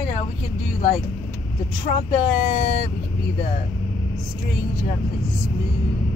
I know, we can do like the trumpet. We can be the strings. You gotta play smooth.